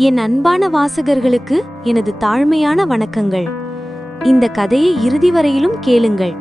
என் அன்பான வாசகர்களுக்கு எனது தாழ்மையான வணக்கங்கள். இந்த கதையை இறுதி வரையிலும் கேளுங்கள்.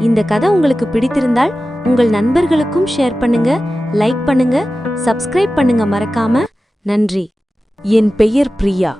இந்த கதை உங்களுக்கு பிடித்திருந்தால் உங்கள் நண்பர்களுக்கும் ஷேர் பண்ணுங்க லைக் பண்ணுங்க சப்ஸ்கிரைப் பண்ணுங்க மறக்காம. நன்றி. என் பெயர் பிரியா.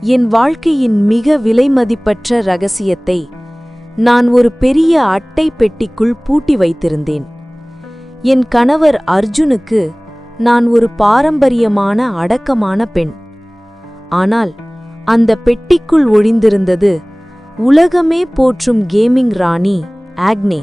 என் வாழ்க்கையின் மிக விலைமதிப்பற்ற ரகசியத்தை நான் ஒரு பெரிய அட்டை பெட்டிக்குள் பூட்டி வைத்திருந்தேன். என் கணவர் அர்ஜுனுக்கு நான் ஒரு பாரம்பரியமான அடக்கமான பெண். ஆனால் அந்த பெட்டிக்குள் ஒழிந்திருந்தது உலகமே போற்றும் கேமிங் ராணி ஆக்னே.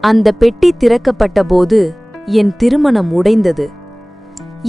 அந்த பெட்டி திறக்கப்பட்டபோது என் திருமணம் உடைந்தது.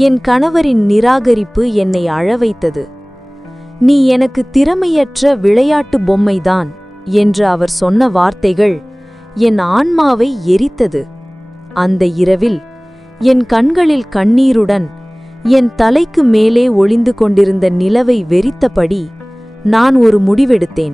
என் கணவரின் நிராகரிப்பு என்னை அழவைத்தது நீ எனக்கு திறமையற்ற விளையாட்டு பொம்மைதான் என்று அவர் சொன்ன வார்த்தைகள் என் ஆன்மாவை எரித்தது. அந்த இரவில் என் கண்களில் கண்ணீருடன் என் தலைக்கு மேலே ஒளிந்து கொண்டிருந்த நிலவை வெறித்தபடி நான் ஒரு முடிவெடுத்தேன்.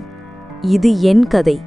இது என் கதை.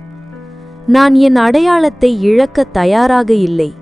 நான் என் அடையாளத்தை இழக்க தயாராக இல்லை.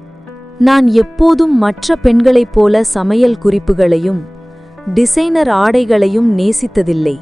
நான் எப்போதும் மற்ற பெண்களைப் போல சமையல் குறிப்புகளையும் டிசைனர் ஆடைகளையும் நேசித்ததில்லை.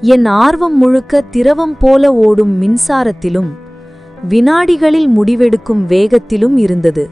என் ஆர்வம் முழுக்க திரவம் போல ஓடும் மின்சாரத்திலும் வினாடிகளில் முடிவெடுக்கும் வேகத்திலும் இருந்தது.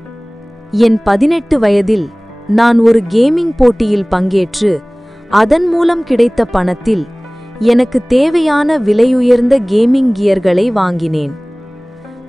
என் பதினெட்டு வயதில் நான் ஒரு கேமிங் போட்டியில் பங்கேற்று அதன் மூலம் கிடைத்த பணத்தில் எனக்கு தேவையான விலையுயர்ந்த கேமிங் கியர்களை வாங்கினேன்.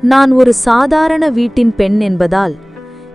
நான் ஒரு சாதாரண வீட்டின் பெண் என்பதால்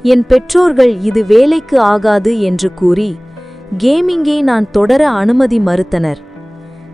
என் பெற்றோர்கள் இது வேலைக்கு ஆகாது என்று கூறி கேமிங்கை நான் தொடர அனுமதி மறுத்தனர்.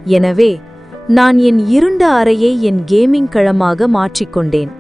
எனவே நான் என் இருண்ட அறையை என் கேமிங் களமாக மாற்றிக்கொண்டேன்.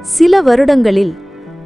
சில வருடங்களில்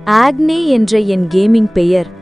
ஆக்னே என்ற என் கேமிங் பெயர்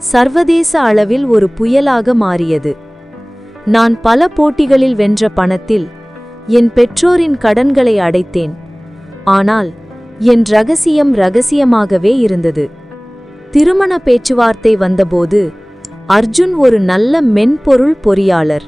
சர்வதேச அளவில் ஒரு புயலாக மாறியது. நான் பல போட்டிகளில் வென்ற பணத்தில் என் பெற்றோரின் கடன்களை அடைத்தேன். ஆனால் என் ரகசியம் ரகசியமாகவே இருந்தது. திருமண பேச்சுவார்த்தை வந்தபோது அர்ஜுன் ஒரு நல்ல மென்பொருள் பொறியாளர்.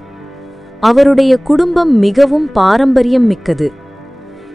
அவருடைய குடும்பம் மிகவும் பாரம்பரியம் மிக்கது.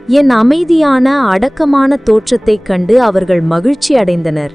என் அமைதியான அடக்கமான தோற்றத்தைக் கண்டு அவர்கள் மகிழ்ச்சி அடைந்தனர்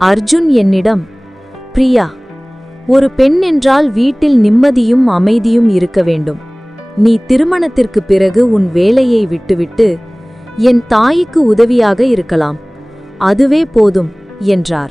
அர்ஜுன் என்னிடம் பிரியா ஒரு பெண் என்றால் வீட்டில் நிம்மதியும் அமைதியும் இருக்க வேண்டும். நீ திருமணத்திற்கு பிறகு உன் வேலையை விட்டுவிட்டு என் தாய்க்கு உதவியாக இருக்கலாம். அதுவே போதும் என்றார்.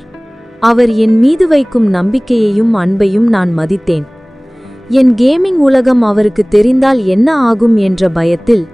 அவர் என் மீது வைக்கும் நம்பிக்கையையும் அன்பையும் நான் மதித்தேன். என் கேமிங் உலகம் அவருக்கு தெரிந்தால் என்ன ஆகும் என்ற பயத்தில்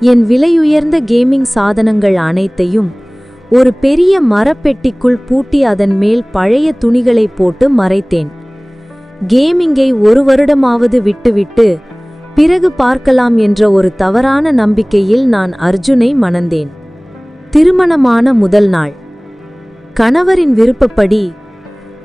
என் விலையுயர்ந்த கேமிங் சாதனங்கள் அனைத்தையும் ஒரு பெரிய மரப்பெட்டிக்குள் பூட்டி அதன் மேல் பழைய துணிகளை போட்டு மறைத்தேன். கேமிங்கை ஒரு வருடமாவது விட்டுவிட்டு பிறகு பார்க்கலாம் என்ற ஒரு தவறான நம்பிக்கையில் நான் அர்ஜுனை மணந்தேன். திருமணமான முதல் நாள். கணவரின் விருப்பப்படி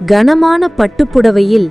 கனமான பட்டுப்புடவையில்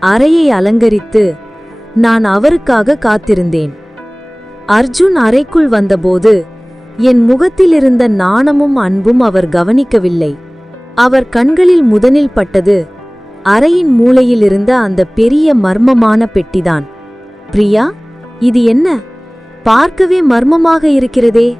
அறையை அலங்கரித்து நான் அவருக்காக காத்திருந்தேன். அர்ஜுன் அறைக்குள் வந்தபோது என் முகத்திலிருந்த நாணமும் அன்பும் அவர் கவனிக்கவில்லை. அவர் கண்களில் முதனில் பட்டது அறையின் மூலையிலிருந்த அந்த பெரிய மர்மமான பெட்டிதான். பிரியா இது என்ன? பார்க்கவே மர்மமாக இருக்கிறதே.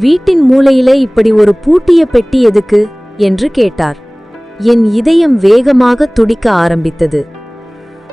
வீட்டின் மூலையிலே இப்படி ஒரு பூட்டிய பெட்டி எதுக்கு? என்று கேட்டார். என் இதயம் வேகமாக துடிக்க ஆரம்பித்தது.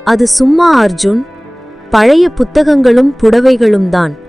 அது சும்மா அர்ஜுன். பழைய புத்தகங்களும் புடவைகளும் தான்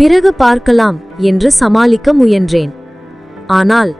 பிறகு பார்க்கலாம் என்று சமாளிக்க முயன்றேன். ஆனால்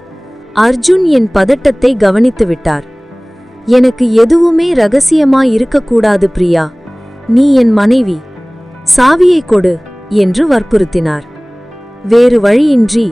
அர்ஜுன் என் பதட்டத்தை கவனித்துவிட்டார் எனக்கு எதுவுமே ரகசியமா இருக்கக்கூடாது பிரியா. நீ என் மனைவி. சாவியை கொடு என்று வற்புறுத்தினார். வேறு வழியின்றி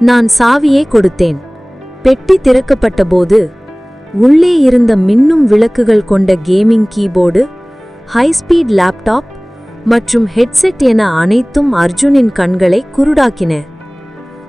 நான் சாவியை கொடுத்தேன். பெட்டி திறக்கப்பட்டபோது உள்ளே இருந்த மின்னும் விளக்குகள் கொண்ட gaming keyboard high speed laptop மற்றும் ஹெட்செட் என அனைத்தும் அர்ஜுனின் கண்களை குருடாக்கின.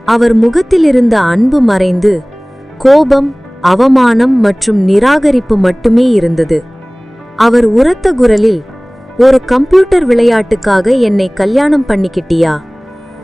அவர் முகத்திலிருந்த அன்பு மறைந்து கோபம் அவமானம் மற்றும் நிராகரிப்பு மட்டுமே இருந்தது. அவர் உரத்த குரலில் ஒரு கம்ப்யூட்டர் விளையாட்டுக்காக என்னை கல்யாணம் பண்ணிக்கிட்டியா?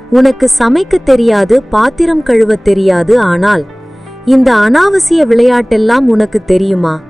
உனக்கு சமைக்கத் தெரியாது பாத்திரம் கழுவ தெரியாது ஆனால் இந்த அனாவசிய விளையாட்டெல்லாம் உனக்கு தெரியுமா?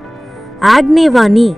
ஆக்னேவா நீ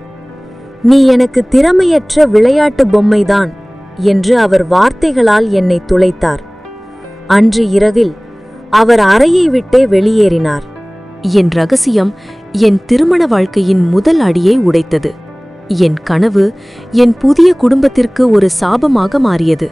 நீ எனக்கு திறமையற்ற விளையாட்டு பொம்மைதான் என்று அவர் வார்த்தைகளால் என்னை துளைத்தார். அன்று இரவில் அவர் அறையை விட்டே வெளியேறினார். என் ரகசியம் என் திருமண வாழ்க்கையின் முதல் அடியை உடைத்தது. என் கனவு என் புதிய குடும்பத்திற்கு ஒரு சாபமாக மாறியது.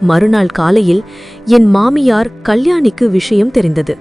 மறுநாள் காலையில் என் மாமியார் கல்யாணிக்கு விஷயம் தெரிந்தது.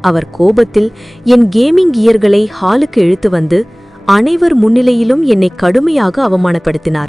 அவர் கோபத்தில் என் கேமிங் கியர்களை ஹாலுக்கு இழுத்து வந்து அனைவர் முன்னிலையிலும் என்னை கடுமையாக அவமானப்படுத்தினார்.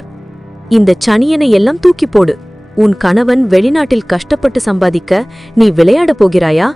இந்த சனியனை எல்லாம் தூக்கி போடு. உன் கணவன் வெளிநாட்டில் கஷ்டப்பட்டு சம்பாதிக்க நீ விளையாடப் போகிறாயா?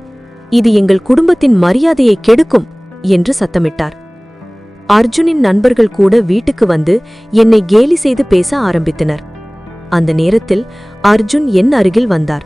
இது எங்கள் குடும்பத்தின் மரியாதையை கெடுக்கும் என்று சத்தமிட்டார். அர்ஜுனின் நண்பர்கள் கூட வீட்டுக்கு வந்து என்னை கேலி செய்து பேச ஆரம்பித்தனர். அந்த நேரத்தில் அர்ஜுன் என் அருகில் வந்தார்.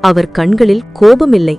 அவர் கண்களில் கோபமில்லை.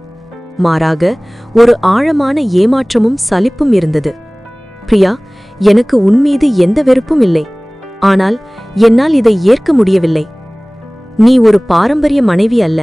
மாறாக ஒரு ஆழமான ஏமாற்றமும் சலிப்பும் இருந்தது. பிரியா எனக்கு உன்மீது எந்த வெறுப்பும் இல்லை. ஆனால் என்னால் இதை ஏற்க முடியவில்லை. நீ ஒரு பாரம்பரிய மனைவி அல்ல.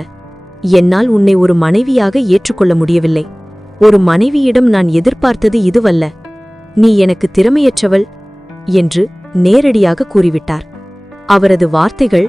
என்னால் உன்னை ஒரு மனைவியாக ஏற்றுக்கொள்ள முடியவில்லை. ஒரு மனைவியிடம் நான் எதிர்பார்த்தது இதுவல்ல. நீ எனக்கு திறமையற்றவள் என்று நேரடியாக கூறிவிட்டார். அவரது வார்த்தைகள்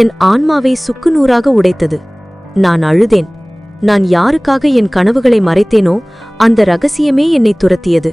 என் ஆன்மாவை சுக்குநூறாக உடைத்தது. நான் அழுதேன். நான் யாருக்காக என் கனவுகளை மறைத்தேனோ அந்த ரகசியமே என்னை துரத்தியது.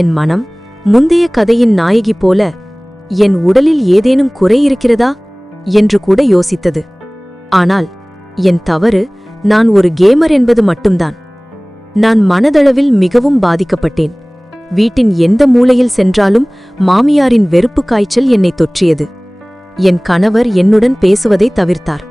என் மனம் முந்தைய கதையின் நாயகி போல என் உடலில் ஏதேனும் குறை இருக்கிறதா? என்று கூட யோசித்தது. ஆனால் என் தவறு நான் ஒரு கேமர் என்பது மட்டும்தான். நான் மனதளவில் மிகவும் பாதிக்கப்பட்டேன். வீட்டின் எந்த மூலையில் சென்றாலும் மாமியாரின் வெறுப்பு காய்ச்சல் என்னை தொற்றியது. என் கணவர் என்னுடன் பேசுவதை தவிர்த்தார்.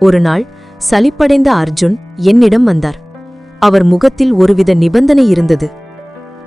ஒரு நாள் சலிப்படைந்த அர்ஜுன் என்னிடம் வந்தார். அவர் முகத்தில் ஒருவித நிபந்தனை இருந்தது.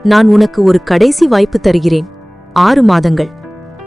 நான் உனக்கு ஒரு கடைசி வாய்ப்பு தருகிறேன். ஆறு மாதங்கள்.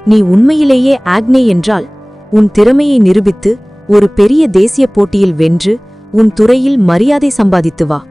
நீ உண்மையிலேயே ஆக்னே என்றால் உன் திறமையை நிரூபித்து ஒரு பெரிய தேசிய போட்டியில் வென்று உன் துறையில் மரியாதை சம்பாதித்து வா.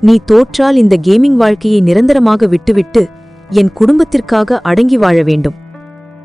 நீ தோற்றால் இந்த கேமிங் வாழ்க்கையை நிரந்தரமாக விட்டுவிட்டு என் குடும்பத்திற்காக அடங்கி வாழ வேண்டும்.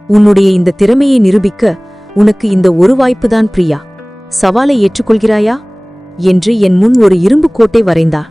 உன்னுடைய இந்த திறமையை நிரூபிக்க உனக்கு இந்த ஒரு வாய்ப்புதான் பிரியா. சவாலை ஏற்றுக்கொள்கிறாயா? என்று என் முன் ஒரு இரும்பு கோட்டை வரைந்தா.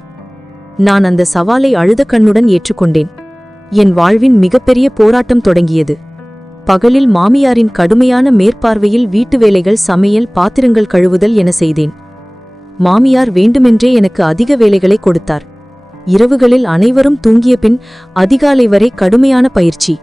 நான் அந்த சவாலை அழுத கண்ணுடன் ஏற்றுக்கொண்டேன். என் வாழ்வின் மிகப்பெரிய போராட்டம் தொடங்கியது. பகலில் மாமியாரின் கடுமையான மேற்பார்வையில் வீட்டு வேலைகள் சமையல் பாத்திரங்கள் கழுவுதல் என செய்தேன். மாமியார் வேண்டுமென்றே எனக்கு அதிக வேலைகளை கொடுத்தார். இரவுகளில் அனைவரும் தூங்கிய பின் அதிகாலை வரை கடுமையான பயிற்சி.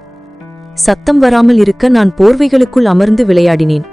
சத்தம் வராமல் இருக்க நான் போர்வைகளுக்குள் அமர்ந்து விளையாடினேன்.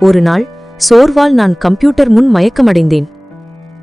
ஒரு நாள் சோர்வால் நான் கம்ப்யூட்டர் முன் மயக்கமடைந்தேன்.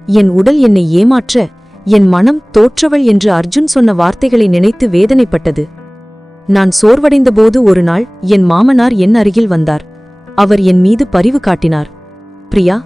என் உடல் என்னை ஏமாற்ற என் மனம் தோற்றவள் என்று அர்ஜுன் சொன்ன வார்த்தைகளை நினைத்து வேதனைப்பட்டது. நான் சோர்வடைந்தபோது ஒரு நாள் என் மாமனார் என் அருகில் வந்தார். அவர் என் மீது பரிவு காட்டினார். பிரியா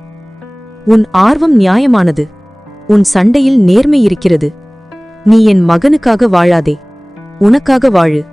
உன் ஆர்வம் நியாயமானது. உன் சண்டையில் நேர்மை இருக்கிறது. நீ என் மகனுக்காக வாழாதே. உனக்காக வாழு.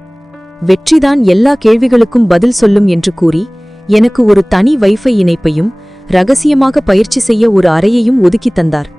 வெற்றிதான் எல்லா கேள்விகளுக்கும் பதில் சொல்லும் என்று கூறி எனக்கு ஒரு தனி வைஃபை இணைப்பையும் ரகசியமாக பயிற்சி செய்ய ஒரு அறையையும் ஒதுக்கித் தந்தார்.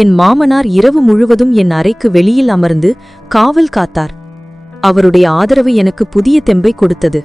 என் மாமனார் இரவு முழுவதும் என் அறைக்கு வெளியில் அமர்ந்து காவல் காத்தார். அவருடைய ஆதரவு எனக்கு புதிய தெம்பை கொடுத்தது.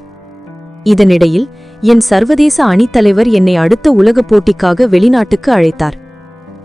இதனிடையில் என் சர்வதேச அணித்தலைவர் என்னை அடுத்த உலகப் போட்டிக்காக வெளிநாட்டுக்கு அழைத்தார்.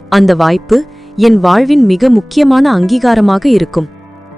அந்த வாய்ப்பு என் வாழ்வின் மிக முக்கியமான அங்கீகாரமாக இருக்கும்.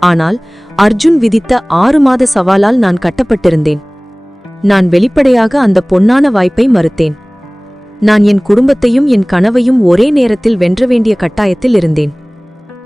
ஆனால் அர்ஜுன் விதித்த ஆறு மாத சவாலால் நான் கட்டப்பட்டிருந்தேன். நான் வெளிப்படையாக அந்த பொன்னான வாய்ப்பை மறுத்தேன். நான் என் குடும்பத்தையும் என் கனவையும் ஒரே நேரத்தில் வென்ற வேண்டிய கட்டாயத்தில் இருந்தேன்.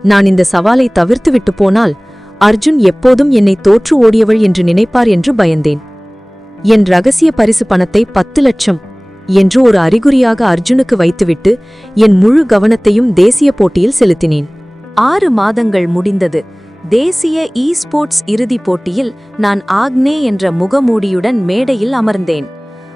நான் இந்த சவாலை தவிர்த்துவிட்டு போனால் அர்ஜுன் எப்போதும் என்னை தோற்று ஓடியவள் என்று நினைப்பார் என்று பயந்தேன். என் ரகசிய பரிசு பணத்தை பத்து லட்சம் என்று ஒரு அறிகுறியாக அர்ஜுனுக்கு வைத்துவிட்டு என் முழு கவனத்தையும் தேசிய போட்டியில் செலுத்தினேன். ஆறு மாதங்கள் முடிந்தது. தேசிய இ ஸ்போர்ட்ஸ் இறுதிப் போட்டியில் நான் ஆக்னே என்ற முகமூடியுடன் மேடையில் அமர்ந்தேன்.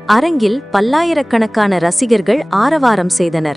அரங்கில் பல்லாயிரக்கணக்கான ரசிகர்கள் ஆரவாரம் செய்தனர்.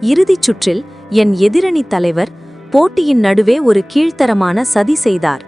இறுதிச் சுற்றில் என் எதிரணி தலைவர் போட்டியின் நடுவே ஒரு கீழ்த்தரமான சதி செய்தார்.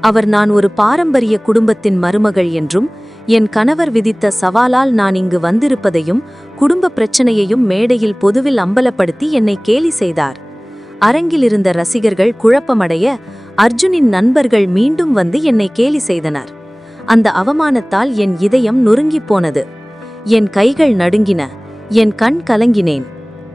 அவர் நான் ஒரு பாரம்பரிய குடும்பத்தின் மருமகள் என்றும் என் கணவர் விதித்த சவாலால் நான் இங்கு வந்திருப்பதையும் குடும்ப பிரச்சனையையும் மேடையில் பொதுவில் அம்பலப்படுத்தி என்னை கேலி செய்தார். அரங்கில் இருந்த ரசிகர்கள் குழப்பமடைய அர்ஜுனின் நண்பர்கள் மீண்டும் வந்து என்னை கேலி செய்தனர். அந்த அவமானத்தால் என் இதயம் நொறுங்கிப் போனது. என் கைகள் நடுங்கின என் கண் கலங்கினேன்.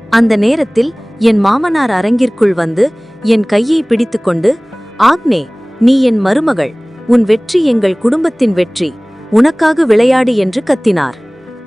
அந்த நேரத்தில் என் மாமனார் அரங்கிற்குள் வந்து என் கையை பிடித்துக்கொண்டு ஆக்னே நீ என் மருமகள் உன் வெற்றி எங்கள் குடும்பத்தின் வெற்றி உனக்காக விளையாடு என்று கத்தினார்.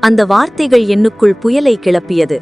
அந்த வார்த்தைகள் என்னுக்குள் புயலை கிளப்பியது.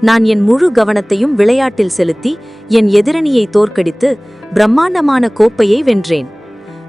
நான் என் முழு கவனத்தையும் விளையாட்டில் செலுத்தி என் எதிரணியை தோற்கடித்து பிரம்மாண்டமான கோப்பையை வென்றேன்.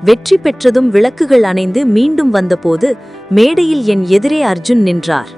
வெற்றி பெற்றதும் விளக்குகள் அணைந்து மீண்டும் வந்தபோது மேடையில் என் எதிரே அர்ஜுன் நின்றார்.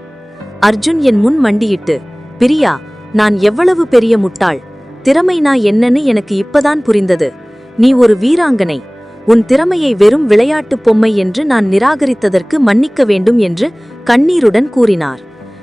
அர்ஜுன் என் முன் மண்டியிட்டு பிரியா நான் எவ்வளவு பெரிய முட்டாள்? திறமை நான் என்னன்னு எனக்கு இப்பதான் புரிந்தது. நீ ஒரு வீராங்கனை. உன் திறமையை வெறும் விளையாட்டுப் பொம்மை என்று நான் நிராகரித்ததற்கு மன்னிக்க வேண்டும் என்று கண்ணீருடன் கூறினார்.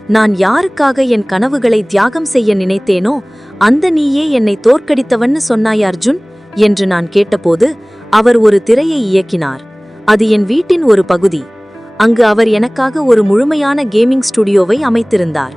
நான் யாருக்காக என் கனவுகளை தியாகம் செய்ய நினைத்தேனோ அந்த நீயே என்னை தோற்கடித்தவன்னு சொன்னாய் அர்ஜுன்? என்று நான் கேட்டபோது அவர் ஒரு திரையை இயக்கினார். அது என் வீட்டின் ஒரு பகுதி. அங்கு அவர் எனக்காக ஒரு முழுமையான கேமிங் ஸ்டுடியோவை அமைத்திருந்தார்.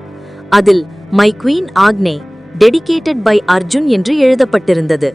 அதில் மை குவீன் ஆக்னே டெடிகேட்டட் பை அர்ஜுன் என்று எழுதப்பட்டிருந்தது.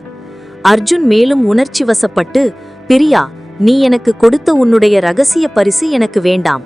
அர்ஜுன் மேலும் உணர்ச்சி வசப்பட்டு பிரியா நீ எனக்கு கொடுத்த உன்னுடைய ரகசிய பரிசு எனக்கு வேண்டாம்.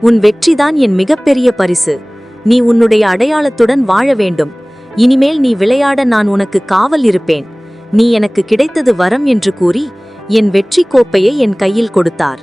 உன் வெற்றிதான் என் மிகப்பெரிய பரிசு. நீ உன்னுடைய அடையாளத்துடன் வாழ வேண்டும். இனிமேல் நீ விளையாட நான் உனக்கு காவல் இருப்பேன். நீ எனக்கு கிடைத்தது வரம் என்று கூறி என் வெற்றி கோப்பையை என் கையில் கொடுத்தார்.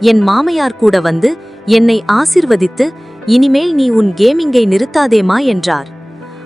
என் மாமையார் கூட வந்து என்னை ஆசிர்வதித்து இனிமேல் நீ உன் கேமிங்கை நிறுத்தாதேமா என்றார்.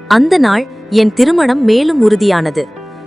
அந்த நாள் என் திருமணம் மேலும் உறுதியானது.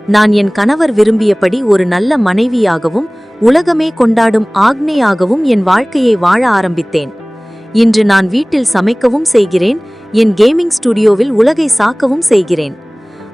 நான் என் கணவர் விரும்பியபடி ஒரு நல்ல மனைவியாகவும் உலகமே கொண்டாடும் ஆக்னேயாகவும் என் வாழ்க்கையை வாழ ஆரம்பித்தேன். இன்று நான் வீட்டில் சமைக்கவும் செய்கிறேன் என் கேமிங் ஸ்டுடியோவில் உலகை சாக்கவும் செய்கிறேன்.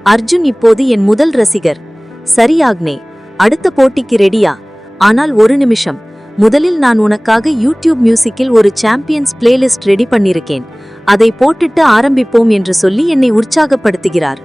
அர்ஜுன் இப்போது என் முதல் ரசிகர். சரி ஆக்னே அடுத்த போட்டிக்கு ரெடியா? ஆனால் ஒரு நிமிஷம். முதலில் நான் உனக்காக யூடியூப் மியூசிக்கில் ஒரு சாம்பியன்ஸ் பிளேலிஸ்ட் ரெடி பண்ணியிருக்கேன் அதை போட்டுட்டு ஆரம்பிப்போம் என்று சொல்லி என்னை உற்சாகப்படுத்துகிறார்.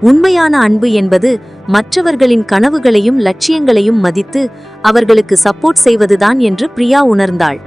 உண்மையான அன்பு என்பது மற்றவர்களின் கனவுகளையும் லட்சியங்களையும் மதித்து அவர்களுக்கு சப்போர்ட் செய்வதுதான் என்று பிரியா உணர்ந்தாள்.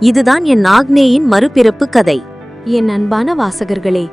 இதுதான் என் ஆக்னேயின் மறுபிறப்பு கதை. என் அன்பான வாசகர்களே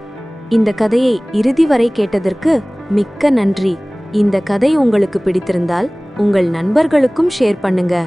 இந்த கதையை இறுதி வரை கேட்டதற்கு மிக்க நன்றி. இந்த கதை உங்களுக்கு பிடித்திருந்தால் உங்கள் நண்பர்களுக்கும் ஷேர் பண்ணுங்க.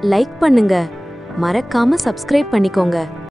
லைக் பண்ணுங்க. மறக்காம சப்ஸ்கிரைப் பண்ணிக்கோங்க.